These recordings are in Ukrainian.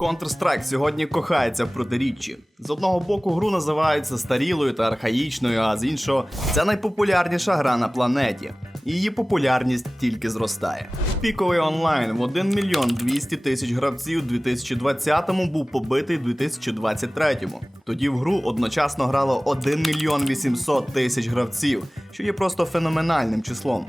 Counter-Strike сьогодні кохається в протиріччі. З одного боку, гру називають старілою та архаїчною, а з іншого це найпопулярніша гра на планеті. Її популярність тільки зростає. Піковий онлайн в 1 мільйон 200 тисяч гравців у 2020-му був побитий у 2023-му. Тоді в гру одночасно грало 1 мільйон 800 тисяч гравців, що є просто феноменальним числом.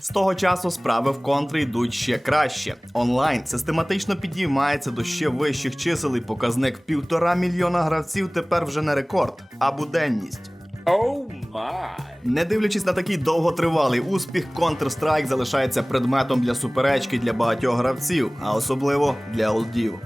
З того часу справи в контрі йдуть ще краще. Онлайн систематично підіймається до ще вищих чисел і показник півтора мільйона гравців тепер вже не рекорд, а буденність. Oh my. Не дивлячись на такий довготривалий успіх, Counter-Strike залишається предметом для суперечки для багатьох гравців, а особливо для олдів.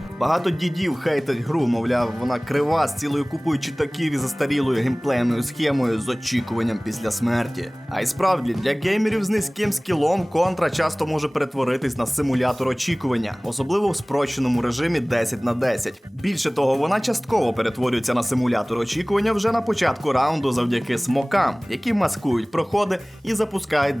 Багато дідів хейтять гру, мовляв, вона крива з цілою купою читаків і застарілою геймплейною схемою з очікуванням після смерті. А й справді для геймерів з низьким скілом контра часто може перетворитись на симулятор очікування, особливо в спрощеному режимі 10 на 10. Більше того, вона частково перетворюється на симулятор очікування вже на початку раунду завдяки смокам, які маскують проходи і запускають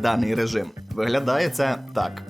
даний режим. Виглядає це так.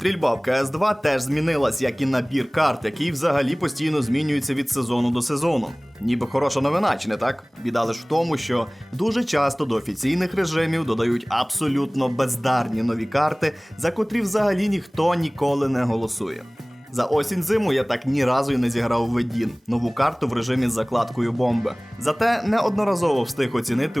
Стрільба в КС2 теж змінилась, як і набір карт, який взагалі постійно змінюється від сезону до сезону. Ніби хороша новина, чи не так? Біда лиш в тому, що дуже часто до офіційних режимів додають абсолютно бездарні нові карти, за котрі взагалі ніхто ніколи не голосує. За осінь зиму я так ні разу й не зіграв в Ведін, нову карту в режимі з закладкою бомби. Зате неодноразово встиг оцінити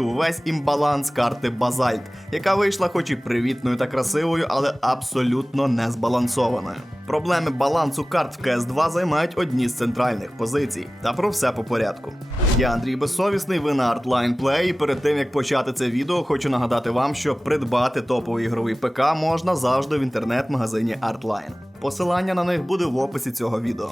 увесь імбаланс карти Базальт, яка вийшла хоч і привітною та красивою, але абсолютно не збалансованою. Проблеми балансу карт в cs 2 займають одні з центральних позицій. Та про все по порядку. Я Андрій Безсовісний, ви на Artline Play, і перед тим як почати це відео, хочу нагадати вам, що придбати топовий ігровий ПК можна завжди в інтернет-магазині Artline. Посилання на них буде в описі цього відео.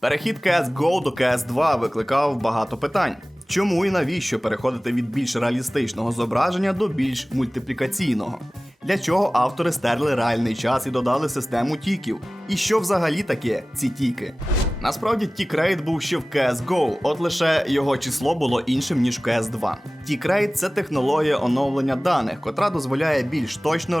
Перехід CSGO до CS2 викликав багато питань. Чому і навіщо переходити від більш реалістичного зображення до більш мультиплікаційного? Для чого автори стерли реальний час і додали систему тіків? І що взагалі таке ці тіки? Насправді тікрейт був ще в CSGO, от лише його число було іншим, ніж в CS2. Тікрейт це технологія оновлення даних, котра дозволяє більш точно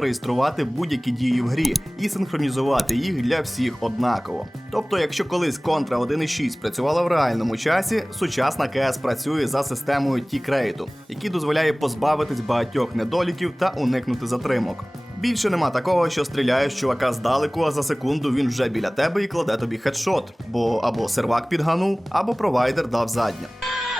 реєструвати будь-які дії в грі і синхронізувати їх для всіх однаково. Тобто, якщо колись Contra 1.6 працювала в реальному часі, сучасна CS працює за системою тікрейту, який дозволяє позбавитись багатьох недоліків та уникнути затримок. Більше нема такого, що стріляєш чувака здалеку, а за секунду він вже біля тебе і кладе тобі хедшот, бо або сервак підганув, або провайдер дав задню.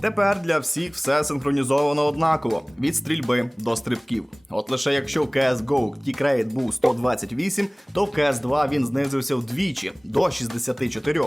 Тепер для всіх все синхронізовано однаково від стрільби до стрибків. От лише якщо в CSGO тікрейт був 128, то в CS2 він знизився вдвічі до 64.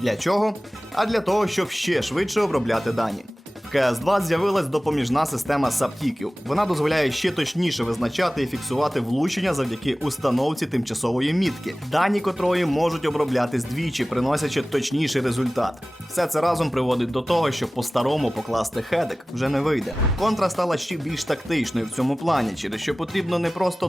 Для чого? А для того, щоб ще швидше обробляти дані. В CS2 з'явилась допоміжна система саптіків. Вона дозволяє ще точніше визначати і фіксувати влучення завдяки установці тимчасової мітки, дані котрої можуть оброблятись двічі, приносячи точніший результат. Все це разом приводить до того, що по-старому покласти хедик вже не вийде. Контра стала ще більш тактичною в цьому плані, через що потрібно не просто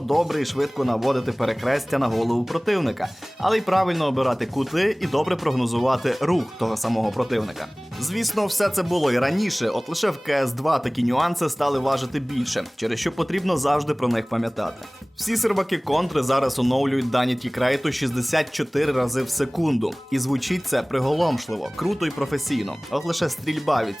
добре і швидко наводити перехрестя на голову противника, але й правильно обирати кути і добре прогнозувати рух того самого противника. Звісно, все це було і раніше, от лише в CS2 такі нюанси стали важити більше, через що потрібно завжди про них пам'ятати. Всі серваки контри зараз оновлюють дані тікрейту 64 рази в секунду, і звучить це приголомшливо, круто і професійно. От лише стрільба від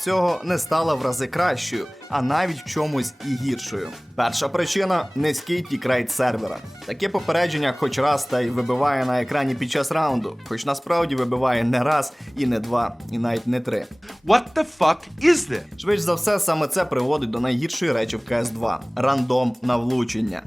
цього не стала в рази кращою, а навіть в чомусь і гіршою. Перша причина низький тікрейт сервера. Таке попередження, хоч раз та й вибиває на екрані під час раунду, хоч насправді вибиває не раз, і не два, і навіть не три. What the fuck is this? Швидше за все, саме це приводить до найгіршої речі в CS2 рандом на влучення.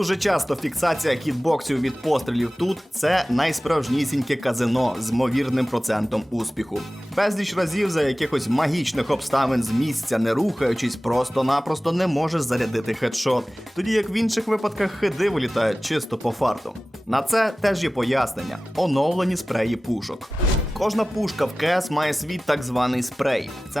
Дуже часто фіксація хітбоксів від пострілів тут це найсправжнісіньке казино з ймовірним процентом успіху. Безліч разів за якихось магічних обставин з місця, не рухаючись, просто-напросто не можеш зарядити хедшот, тоді як в інших випадках хиди вилітають чисто по фарту. На це теж є пояснення: оновлені спреї пушок. Кожна пушка в КС має свій так званий спрей. Це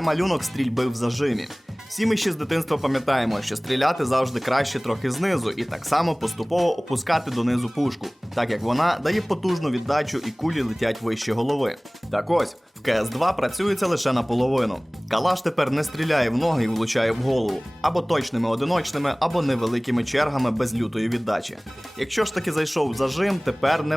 малюнок стрільби в зажимі. Всі ми ще з дитинства пам'ятаємо, що стріляти завжди краще трохи знизу, і так само поступово опускати донизу пушку, так як вона дає потужну віддачу і кулі летять вище голови. Так ось, в КС2 працюється лише наполовину. Калаш тепер не стріляє в ноги і влучає в голову, або точними одиночними, або невеликими чергами без лютої віддачі. Якщо ж таки зайшов зажим, тепер не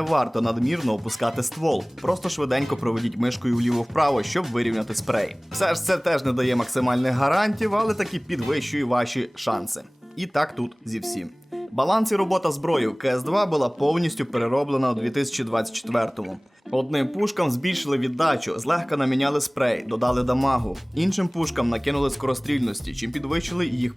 варто надмірно опускати ствол. Просто швиденько проведіть мишкою вліво-вправо, щоб вирівняти спрей. Все ж це теж не дає максимальних гарантів, але таки підвищує ваші шанси. І так тут зі всім. Баланс і робота зброї в КС2 була повністю перероблена у 2024-му. Одним пушкам збільшили віддачу, злегка наміняли спрей, додали дамагу. Іншим пушкам накинули скорострільності, чим підвищили їх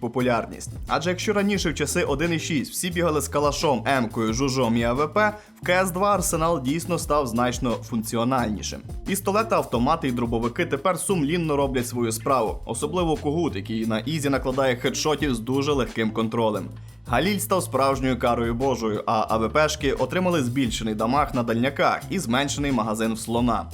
популярність. Адже якщо раніше в часи 1.6 всі бігали з калашом, емкою, жужом і АВП, в КС2 арсенал дійсно став значно функціональнішим. Пістолети, автомати і дробовики тепер сумлінно роблять свою справу, особливо когут, який на ізі накладає хедшотів з дуже легким контролем. Галіль став справжньою карою божою, а АВПшки отримали збільшений дамаг на дальняках і зменшений магазин в слона.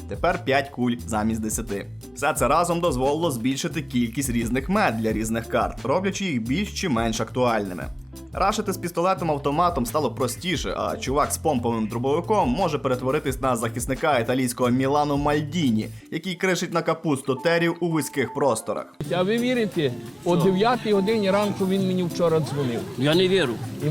Тепер 5 куль замість 10. Все це разом дозволило збільшити кількість різних мед для різних карт, роблячи їх більш чи менш актуальними. Рашити з пістолетом автоматом стало простіше, а чувак з помповим дробовиком може перетворитись на захисника італійського Мілану Мальдіні, який кришить на капусту терів у вузьких просторах. А ви вірите, о 9 годині ранку він мені вчора дзвонив. Я не вірю. І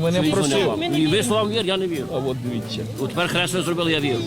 мене просив. І ви словам вір, я не вірю. А от дивіться. От тепер хресно зробили, я вірю.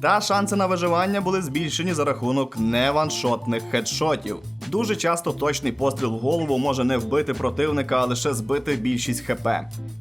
Та шанси на виживання були збільшені за рахунок неваншотних хедшотів. Дуже часто точний постріл в голову може не вбити противника, а лише збити більшість ХП.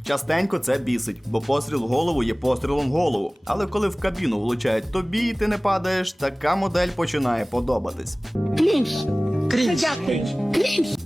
Частенько це бісить, бо постріл в голову є пострілом в голову. Але коли в кабіну влучають тобі і ти не падаєш, така модель починає подобатись.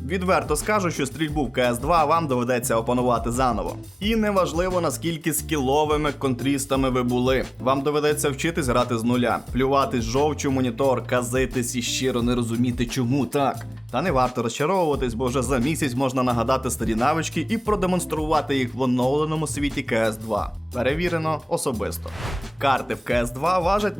Відверто скажу, що стрільбу в КС2 вам доведеться опанувати заново. І неважливо наскільки скіловими контрістами ви були. Вам доведеться вчитись грати з нуля, плювати з жовчу монітор, казитись і щиро не розуміти, чому так. Та не варто розчаровуватись, бо вже за місяць можна нагадати старі навички і продемонструвати їх в оновленому світі КС2. Перевірено особисто. Карти в КС2 важать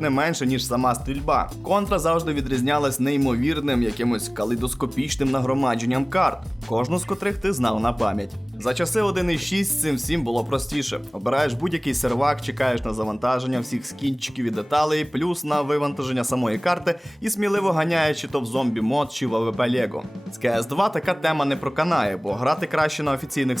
не менше, ніж сама стрільба. Контра завжди відрізнялась неймовірним якимось калейдоскопічним нагромадженням карт, кожну з котрих ти знав на пам'ять. За часи 1.6 з цим всім було простіше. Обираєш будь-який сервак, чекаєш на завантаження всіх скінчиків і деталей, плюс на вивантаження самої карти і сміливо ганяєш чи то в зомбі мод, чи в АВП Лего. З CS2 така тема не проканає, бо грати краще на офіційних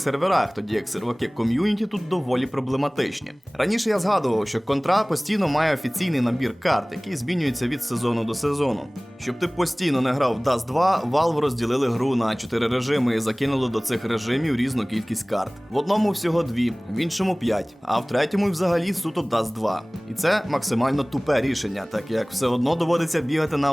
серверах, тоді як серваки ком'юніті тут доволі проблематичні. Раніше я згадував, що контра постійно має офіційний набір карт, який змінюється від сезону до сезону. Щоб ти постійно не грав в Dust 2, Valve розділили гру на 4 режими і закинули до цих режимів різну кількість карт. В одному всього дві, в іншому 5, а в третьому й взагалі суто Dust 2. І це максимально тупе рішення, так як все одно доводиться бігати на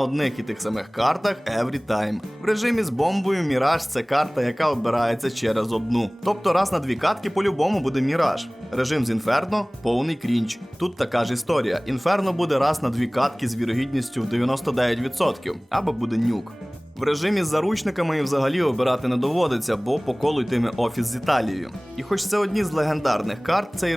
одних і тих самих картах every time. В режимі з бомбою Міраж це карта, яка обирається через одну. Тобто раз на дві катки по-любому буде Міраж. Режим з Інферно повний крінч. Тут така ж історія. Інферно буде раз на дві катки з вірогідністю в 99%, або буде нюк. В режимі з заручниками взагалі обирати не доводиться, бо по колу йтиме офіс з Італією. І хоч це одні з легендарних карт, цей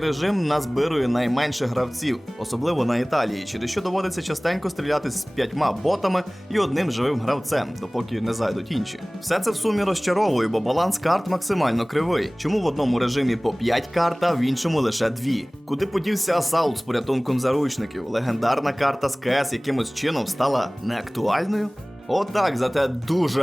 режим назбирує найменше гравців, особливо на Італії, через що доводиться частенько стріляти з п'ятьма ботами і одним живим гравцем, допоки не зайдуть інші. Все це в сумі розчаровує, бо баланс карт максимально кривий. Чому в одному режимі по 5 карт, а в іншому лише 2? Куди подівся Асаут з порятунком заручників? Легендарна карта з КС якимось чином стала неактуальною? Отак, зате дуже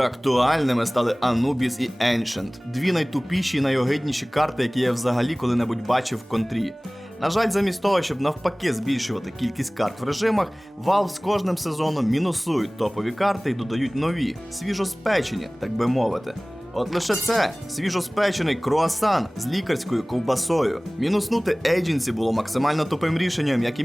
актуальними стали Anubis і Ancient. Дві найтупіші і найогидніші карти, які я взагалі коли-небудь бачив в контрі. На жаль, замість того, щоб навпаки збільшувати кількість карт в режимах, Valve з кожним сезоном мінусують топові карти і додають нові, свіжоспечені, так би мовити. От лише це свіжоспечений круасан з лікарською ковбасою. Мінуснути Agency було максимально тупим рішенням, як і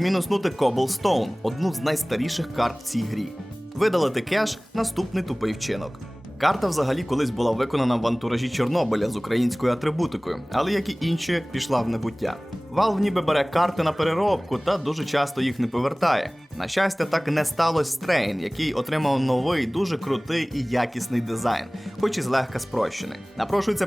мінуснути Cobblestone, одну з найстаріших карт в цій грі. Видалити кеш наступний тупий вчинок. Карта взагалі колись була виконана в антуражі Чорнобиля з українською атрибутикою, але як і інші, пішла в небуття. Valve ніби бере карти на переробку та дуже часто їх не повертає. На щастя, так не сталося з який отримав новий, дуже крутий і якісний дизайн, хоч і злегка спрощений. Напрошується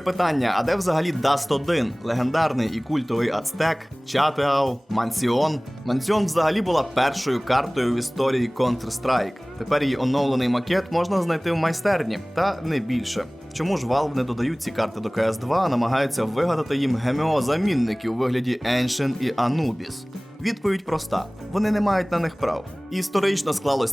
питання: а де взагалі Dust 1, легендарний і культовий Ацтек, Чатеау, Мансіон? Мансіон взагалі була першою картою в історії Counter-Strike. Тепер її оновлений макет можна знайти в майстерні, та не більше. Чому ж Valve не додають ці карти до CS2, а намагаються вигадати їм ГМО-замінники у вигляді Ancient і Anubis? Відповідь проста: вони не мають на них прав. Історично склалось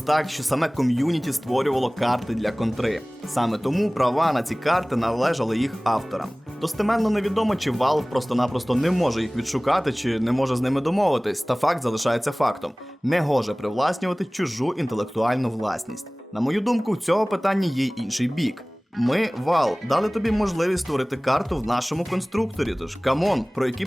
так, що саме ком'юніті створювало карти для контри. Саме тому права на ці карти належали їх авторам. Достеменно невідомо, чи Valve просто-напросто не може їх відшукати, чи не може з ними домовитись, та факт залишається фактом: не гоже привласнювати чужу інтелектуальну власність. На мою думку, в цього питання є й інший бік. Ми, Вал, дали тобі можливість створити карту в нашому конструкторі. Тож камон, про які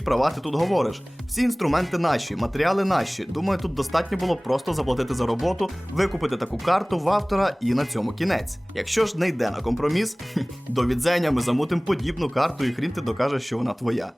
права ти тут говориш? Всі інструменти наші, матеріали наші. Думаю, тут достатньо було просто заплатити за роботу, викупити таку карту в автора і на цьому кінець. Якщо ж не йде на компроміс, до відзення ми замутимо подібну карту, і хрін ти докаже, що вона твоя.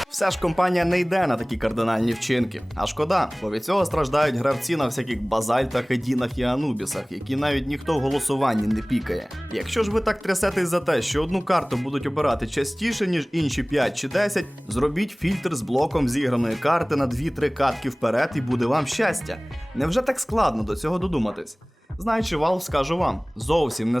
Все ж компанія не йде на такі кардинальні вчинки. А шкода, бо від цього страждають гравці на всяких базальтах, едінах і анубісах, які навіть ніхто в голосуванні не пікає. Якщо ж ви так трясетесь за те, що одну карту будуть обирати частіше, ніж інші 5 чи 10, зробіть фільтр з блоком зіграної карти на 2-3 катки вперед і буде вам щастя. Невже так складно до цього додуматись? Знаючи Valve, скажу вам, зовсім не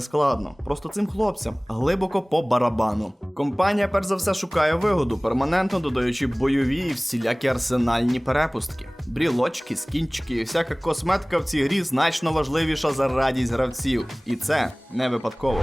складно. Просто цим хлопцям глибоко по барабану. Компанія перш за все шукає вигоду, перманентно додаючи бойові і всілякі арсенальні перепустки. Брілочки, скінчики і всяка косметика в цій грі значно важливіша за радість гравців. І це не випадково.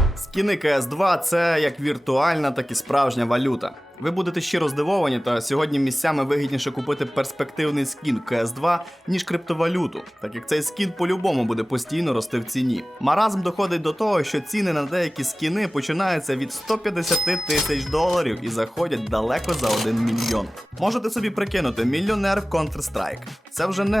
Скіни CS2 це як віртуальна, так і справжня валюта. Ви будете щиро здивовані, та сьогодні місцями вигідніше купити перспективний скін в CS2, ніж криптовалюту, так як цей скін по-любому буде постійно рости в ціні. Маразм доходить до того, що ціни на деякі скіни починаються від 150 тисяч доларів і заходять далеко за 1 мільйон. Можете собі прикинути, мільйонер в Counter-Strike. Це вже не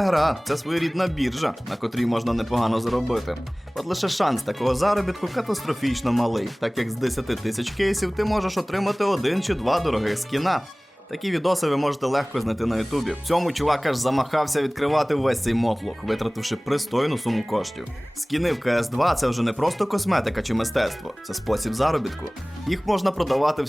гра, це своєрідна біржа, на котрій можна непогано заробити. От лише шанс такого заробітку катастрофічно малий, так як з 10 тисяч кейсів ти можеш отримати один чи два дорогих скіна. Такі відоси ви можете легко знайти на Ютубі. В цьому чувак аж замахався відкривати весь цей мотлох, витративши пристойну суму коштів. Скіни в CS2 це вже не просто косметика чи мистецтво, це спосіб заробітку. Їх можна продавати в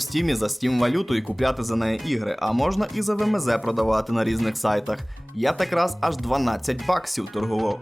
стімі за Steam валюту і купляти за неї ігри, а можна і за ВМЗ продавати на різних сайтах. Я так раз аж 12 баксів торгував.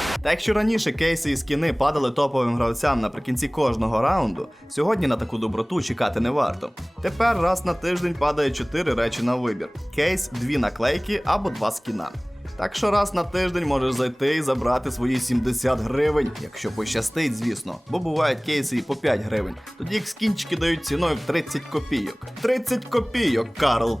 Та якщо раніше кейси і скіни падали топовим гравцям наприкінці кожного раунду, сьогодні на таку доброту чекати не варто. Тепер раз на тиждень падає 4 речі на вибір: кейс, дві наклейки або два скіна. Так що раз на тиждень можеш зайти і забрати свої 70 гривень, якщо пощастить, звісно, бо бувають кейси і по 5 гривень. Тоді їх скінчики дають ціною в 30 копійок. 30 копійок, Карл!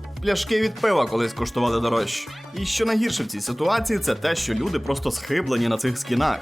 Пляшки від пива колись коштували дорожче. І що найгірше в цій ситуації, це те, що люди просто схиблені на цих скінах.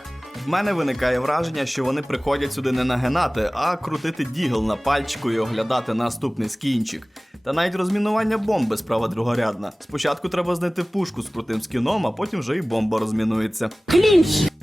В мене виникає враження, що вони приходять сюди не нагинати, а крутити дігл на пальчику і оглядати наступний скінчик. Та навіть розмінування бомби справа другорядна. Спочатку треба знайти пушку з крутим скіном, а потім вже і бомба розмінується.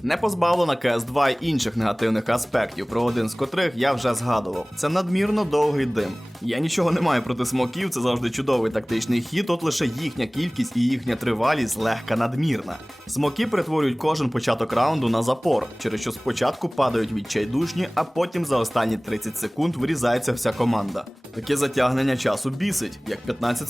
Не позбавлена CS2 й інших негативних аспектів, про один з котрих я вже згадував. Це надмірно довгий дим. Я нічого не маю проти смоків, це завжди чудовий тактичний хід, от лише їхня кількість і їхня тривалість легка надмірна. Смоки перетворюють кожен початок раунду на запор, через що спочатку падають відчайдушні, а потім за останні 30 секунд вирізається вся команда. Таке затягнення часу бісить, як 15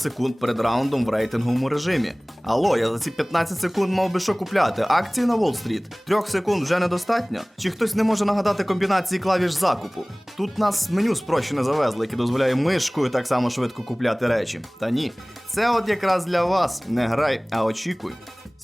секунд перед раундом в рейтинговому режимі. Алло, я за ці 15 секунд мав би що купляти? Акції на Уолл-стріт? Трьох секунд вже недостатньо? Чи хтось не може нагадати комбінації клавіш закупу? Тут нас меню спрощене завезли, яке дозволяє мишкою так само швидко купляти речі. Та ні, це от якраз для вас. Не грай, а очікуй.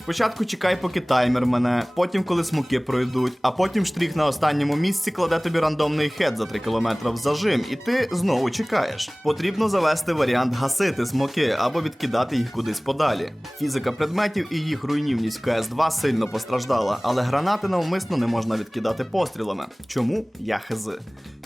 Спочатку чекай, поки таймер мене, потім коли смоки пройдуть, а потім штрих на останньому місці кладе тобі рандомний хед за 3 км в зажим, і ти знову чекаєш. Потрібно завести варіант гасити смоки або відкидати їх кудись подалі. Фізика предметів і їх руйнівність в CS2 сильно постраждала, але гранати навмисно не можна відкидати пострілами. Чому? Я хз.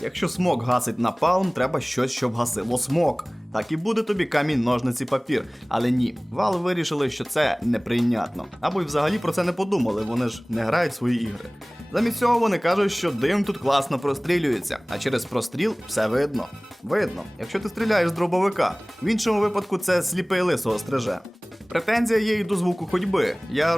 Якщо смок гасить напалм, треба щось, щоб гасило смок. Так і буде тобі камінь, ножниці, папір. Але ні, Valve вирішили, що це неприйнятно. Або й взагалі про це не подумали, вони ж не грають свої ігри. Замість цього вони кажуть, що дим тут класно прострілюється, а через простріл все видно. Видно, якщо ти стріляєш з дробовика. В іншому випадку це сліпий лисого стриже. Претензія є і до звуку ходьби. Я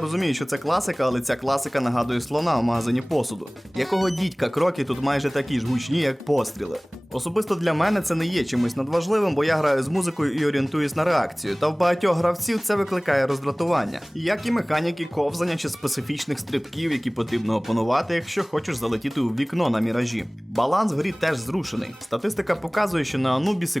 розумію, що це класика, але ця класика нагадує слона в магазині посуду. Якого дідька кроки тут майже такі ж гучні, як постріли. Особисто для мене це не є чимось надважливим, бо я граю з музикою і орієнтуюсь на реакцію. Та в багатьох гравців це викликає роздратування, як і механіки ковзання чи специфічних стрибків, які потрібно опанувати, якщо хочеш залетіти у вікно на міражі. Баланс в грі теж зрушений. Статистика показує, що на Анубісі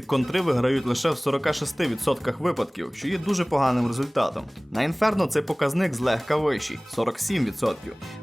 контри виграють лише в 46% випадків, що є дуже поганим результатом. На Інферно цей показник злегка вищий 47%,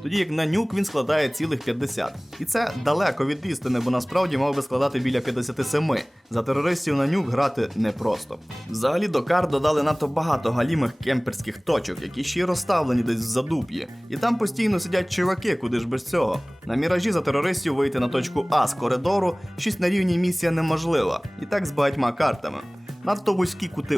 тоді як на нюк він складає цілих 50%. І це далеко від істини, бо насправді мав би складати біля 57. За терористів на нюк грати непросто. Взагалі до карт додали надто багато галімих кемперських точок, які ще й розставлені десь в задуп'ї. І там постійно сидять чуваки, куди ж без цього. На міражі за терористів вийти на точку А з коридору, щось на рівні місія неможлива. І так з багатьма картами. Надто вузькі кути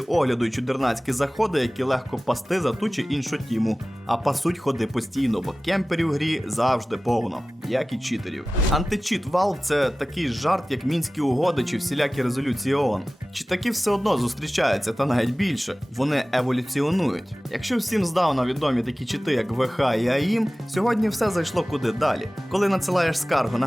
огляду і чудернацькі заходи, які легко пасти за ту чи іншу тіму. А пасуть ходи постійно, бо кемперів в грі завжди повно, як і читерів. Античіт Valve – це такий жарт, як мінські угоди чи всілякі резолюції ООН. Чи такі все одно зустрічаються, та навіть більше. Вони еволюціонують. Якщо всім здавна відомі такі чити, як ВХ і АІМ, сьогодні все зайшло куди далі. Коли надсилаєш скаргу на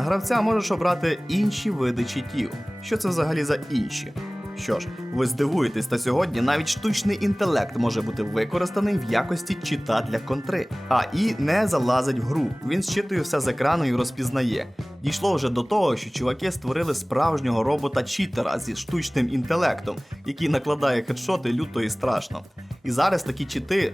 гравця, можеш обрати інші види читів. Що це взагалі за інші? Що ж, ви здивуєтесь, та сьогодні навіть штучний інтелект може бути використаний в якості чита для контри. АІ не залазить в гру. Він зчитує все з екрану і розпізнає. Дійшло вже до того, що чуваки створили справжнього робота-читера зі штучним інтелектом, який накладає хедшоти люто і страшно. І зараз такі чити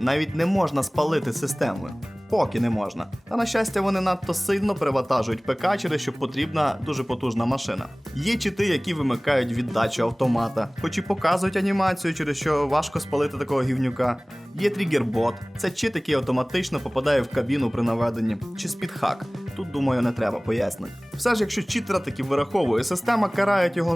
навіть не можна спалити системою. Поки не можна. Та на щастя, вони надто сильно перевантажують ПК, через що потрібна дуже потужна машина. Є чити, які вимикають віддачу автомата, хоч і показують анімацію, через що важко спалити такого гівнюка. Є тригербот, це чит, який автоматично попадає в кабіну при наведенні, чи спідхак. Тут, думаю, не треба пояснень. Все ж, якщо читера таки вираховує, система карає його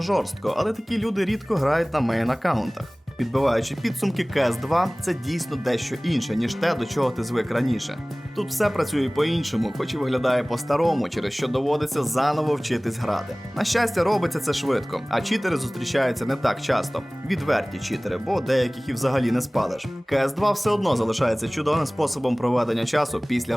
жорстко, але такі люди рідко грають на мейн аккаунтах. Підбиваючи підсумки, CS2 це дійсно дещо інше, ніж те, до чого ти звик раніше. Тут все працює по-іншому, хоч і виглядає по-старому, через що доводиться заново вчитись грати. На щастя, робиться це швидко, а читери зустрічаються не так часто. Відверті читери, бо деяких і взагалі не спалиш. CS2 все одно залишається чудовим способом проведення часу після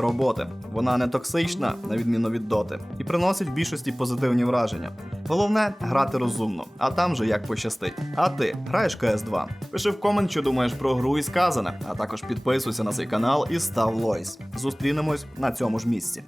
роботи. Вона не токсична, на відміну від доти, і приносить в більшості позитивні враження. Головне грати розумно, а там же як пощастить. А ти граєш CS2? Пиши в комент, що думаєш про гру і сказане, а також підписуйся на цей канал і став лойс. Зустрінемось на цьому ж місці.